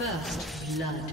First blood.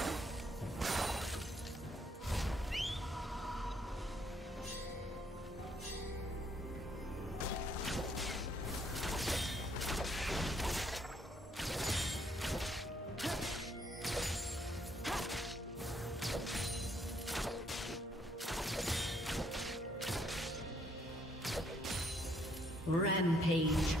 Rampage.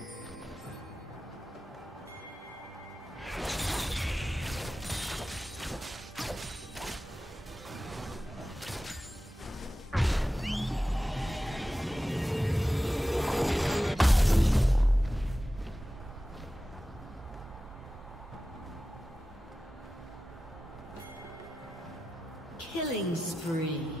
Killing spree.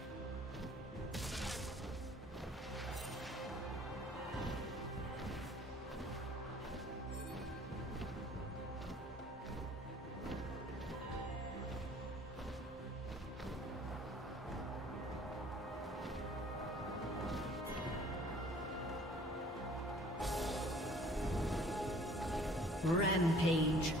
Rampage.